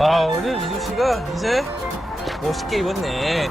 아, 오늘 이두 씨가 이제 멋있게 입었네.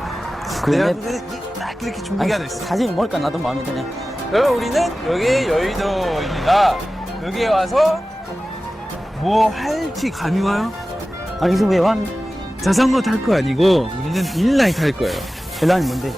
그 내가 내- 근데 이- 딱 이렇게 준비가 아니, 됐어. 사진이 뭘까 나도 마음에 드네. 그럼 우리는 여기 여의도입니다. 여기에 와서 뭐 할지 감이 와요? 아니, 이거 왜 왔니? 자전거 탈 거 아니고 우리는 인라인 탈 거예요. 벨라니 뭔데?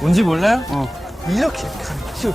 뭔지 몰라요? 어. 이렇게 슉, 슉,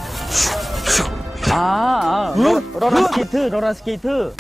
슉. 아, 아 응? 로, 로라 응? 스케이트, 로라 스케이트.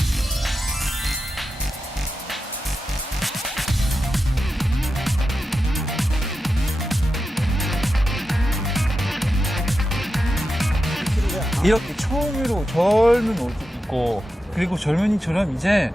이렇게 처음으로 젊은 옷 입고 그리고 젊은이처럼 이제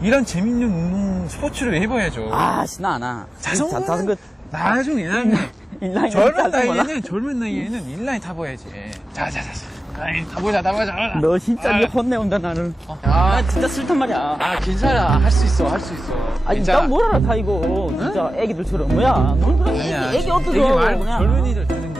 이런 재밌는 운동 스포츠를 해봐야죠. 아, 신나, 안 와. 자전거는. 나중에 나중에 인라인 젊은? 나이에는 젊은 나이에는 인라인 타봐야지. 자자자자. 아이 타보자 타보자. 너 진짜 아. 니 혼내온다, 나는. 야. 아, 진짜 싫단 말이야. 아 괜찮아 할 수 있어 할 수 있어. 아니, 괜찮아. 난뭘 알아, 다 이거. 진짜 애기들처럼. 뭐야? 넌 그런 애기, 어떻게 애기 말고 그냥. 젊은이들 타는.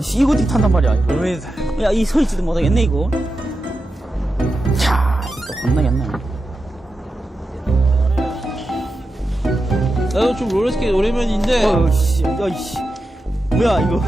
씨, 이거 어떻게 탄단 말이야. 야, 이 서있지도 못하겠네, 이거. 자, 이거 혼나겠네. 나도 좀 롤러스케이트 오랜만인데. 어우, 씨, 야, 씨. 뭐야, 이거.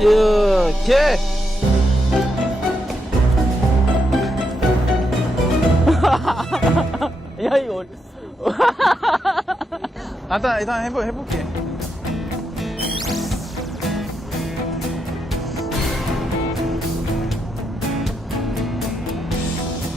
이렇게. 야, 이거. 아, 일단 일단 해보 해볼게.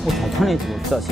뭐, 잘 타네, 지금, 씨.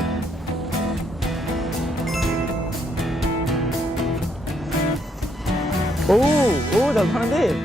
오, 오, 잘 타는데.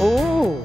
오.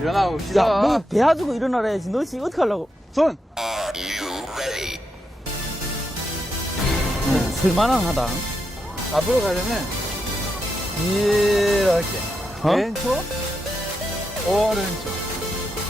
일어나 봅시다. 야, 너 배 아주고 일어나라야지. 너 씨, 어떻게 하려고? 손. 쓸만하다. 앞으로 가려면 이렇게 어? 왼쪽 오른쪽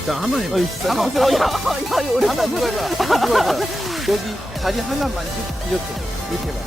자 한 번 해봐 어이. 한번 야, 야, 이거 어렵다. 한번 누가 해봐 한번 누가 해봐 여기 다리 하나만 이렇게 이렇게 해봐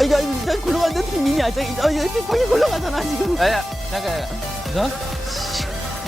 아, 야, 이거 진짜 굴러가는데 어떻게 미니 알자? 아, 이렇게 방에 굴러가잖아, 지금. 야, 야야 잠깐 잠깐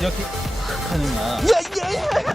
이렇게 하는 거야 야, 야.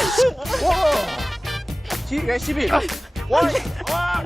조심 와 12, 12 와, 와.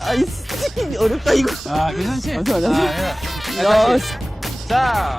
아이, 씨, 어렵다, 이거. 아 괜찮지? 잠시만, 잠시만. 아, 야, 야, 씨. 자,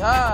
야,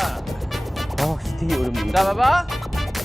아, 씨, 되게 어렵네. 나 봐봐.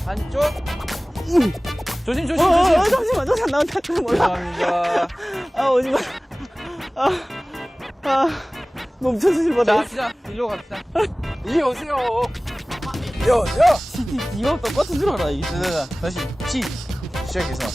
한쪽. 조심, 조심, 어, 어, 어, 조심. 잠시만, 너 잠깐, 잠깐, 몰라. 죄송합니다. 아, 오지 마. 아, 아, 멈춰서 자, 실버다. 갑시다. 일로 갑시다. 이리 오세요. 이리 오세요. 이거 똑같은 줄 알아, 이게. 자, 자, 자, 다시. 치. 시작해서.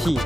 히.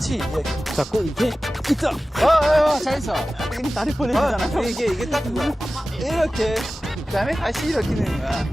치. 이렇게. 자꾸 이렇게, 있어. 아, 아, 아, 잘했어. 이렇게 다리 아, 보내주잖아. 이게, 이게 딱 그거야. 이렇게. 그 다음에 다시 이렇게 되는 거야.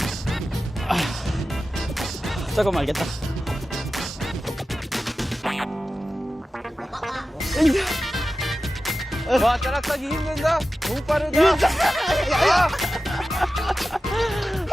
잠깐만, 알겠다. 와, 따라가기 힘든다. 너무 빠르다. 야,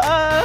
아,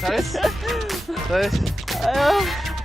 잘했어. 잘했어. 아유,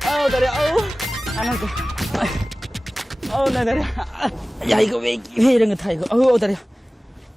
아우, 다리, 아우. 안 할게. 아우, 나 다리. 야, 이거 왜, 왜 이런 거 타, 이거. 아우, 다리.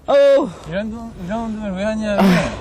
아우. 이런 운동, 이런 운동을 왜 하냐면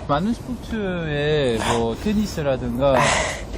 많은 스포츠에 뭐 테니스라든가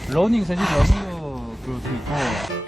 러닝 사실 러닝도 그럴 수 있고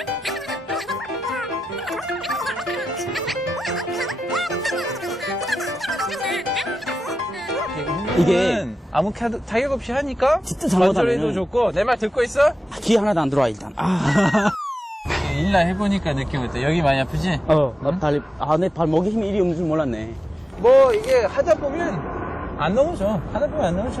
이게 아무 카드, 자격 없이 하니까 진짜 잘못하면은 관절에도 좋고 내 말 듣고 있어? 귀 하나도 안 들어와, 일단. 아. 일라 해보니까 느낌 어때? 여기 많이 아프지? 어, 나 발이, 아, 내 발목에 힘이 이리 없는 줄 몰랐네. 뭐 이게 하다 보면 안 넘어져 하다 보면 안 넘어져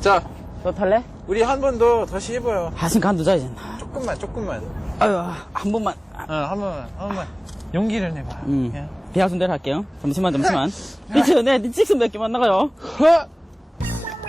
자너 탈래? 우리 한 번 더 다시 해봐요 하신 간두자, 이제. 조금만 조금만 아유, 한 번만. 어, 한 번만, 한 번만. 용기를 내봐. 음. 야. 배아순 대로 할게요. 잠시만, 잠시만. 내, 네 찍스 몇 개만 나가요. 허!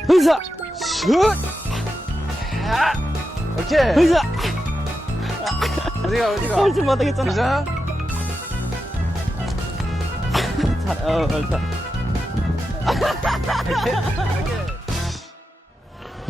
의사! 슛! 야! 오케이. 의사! 어디가, 어디가? 헐좀 못하겠잖아. 그자? 잘, 어, 의사.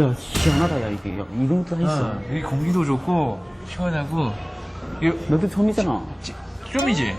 야, 시원하다, 야, 이게. 야, 이거부터 다 있어. 어, 여기 공기도 좋고, 시원하고, 이거 너도 처음이잖아. 지- 좀이지?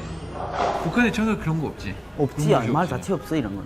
북한에 전혀 그런 거 없지? 없지, 아니, 말 자체 없어, 이런 건.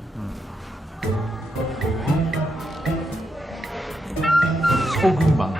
소금빵.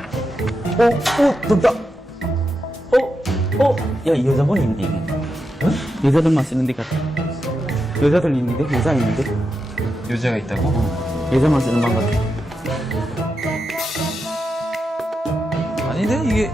어, 어, 덥다. 어, 어. 야, 이 여자분 있는데, 이게. 응? 여자들만 쓰는 데 같아. 여자들 있는데? 여자 있는데? 여자가 있다고? 여자만 쓰는 방 같아. 아니네, 이게.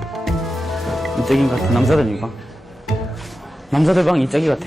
이쪽인 것 같아. 남자들 방. 남자들 방 이쪽이 같아.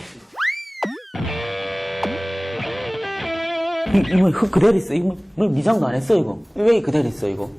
이- 이거 흙 그대로 있어. 이거 물 미장도 안 했어, 이거. 왜 그대로 있어, 이거?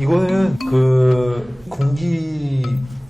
이거는 그 공기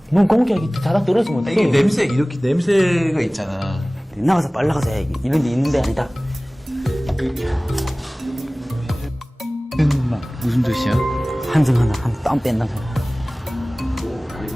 뭔 공기하기 자다 떨어지면 어떡해. 이게 냄새, 이렇게 냄새가 있잖아. 나가서 빨리 나가서 해야지. 이런 데 있는 데 아니다. 음, 무슨 뜻이야? 한정 하나, 한땀 뺀다.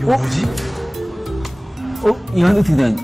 이거 뭐지? 어? 이거 어떻게 된?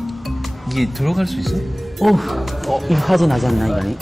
이게 들어갈 수 있어? 어, 어, 이거 화재 나지 않나, 이거니?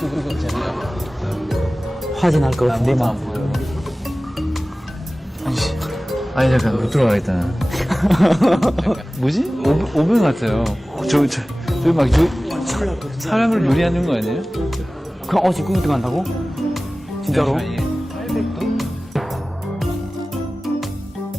화재 날 것 같은데, 막. 보여. 아니, 아니 잠깐 못 들어가겠다. 뭐지? 오븐, 같아요. 저, 저, 저기 막, 저, 사람을 요리하는 거 아니에요? 그럼 어제 구이 들어간다고? 진짜로? 잠시만, 이게 800도?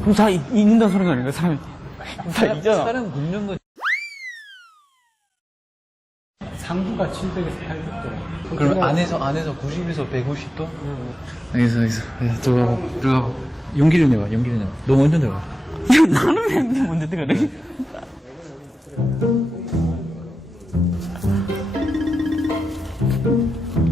그럼 다 이- 있는다는 소리가 아닌가, 사람이? 다 있잖아. 사람 굽는 거. 상부가 700에서 800도. 그럼 안에서, 안에서 90에서 150도? 알겠어, 알겠어. 야, 들어가, 들어가. 용기를 내봐, 용기를 내봐. 너 먼저 들어가. 야, 나는 왜 먼저 들어가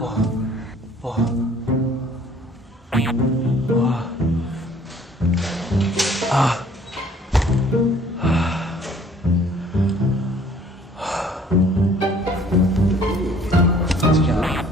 와. 와. 와. 아.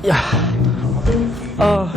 야. 아.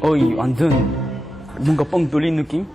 어이, 완전, 뭔가 뻥 뚫린 느낌?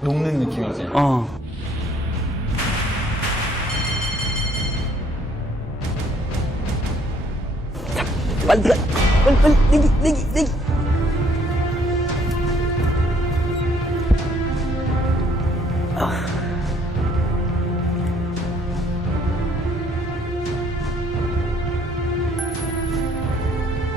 녹는 느낌이지. 어. 자, 빨리 가. 빨리, 빨리, 내기, 내기, 내기.